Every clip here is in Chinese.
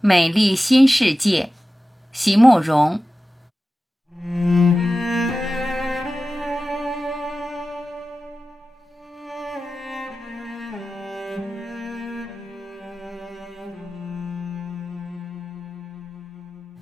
美丽新世界，席慕容。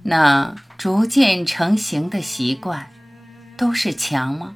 那逐渐成型的习惯，都是墙吗？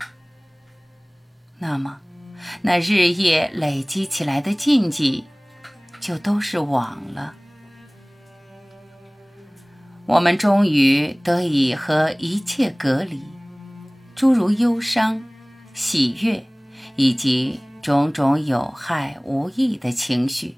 那么，那日夜累积起来的禁忌，就都是网了。我们终于得以和一切隔离，诸如忧伤、喜悦，以及种种有害无益的情绪。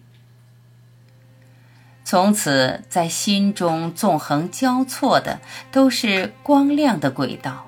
从此，在心中纵横交错的都是光亮的轨道。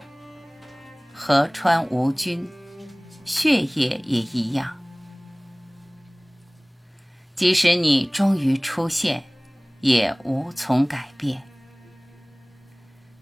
河川无菌，血液也一样。即使你终于出现，也无从改变。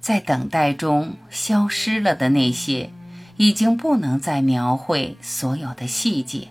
在等待中消失了的那些，已经不能再描绘所有的细节。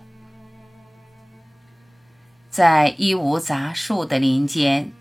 在一无杂树的林间，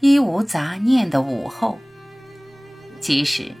一无杂念的午后，即使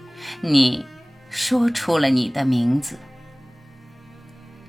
你说出了你的名字，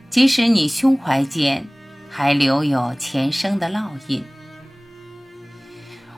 即使你胸怀间还留有前生的烙印，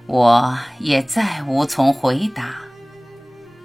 我也再无从回答，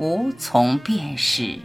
无从辨识。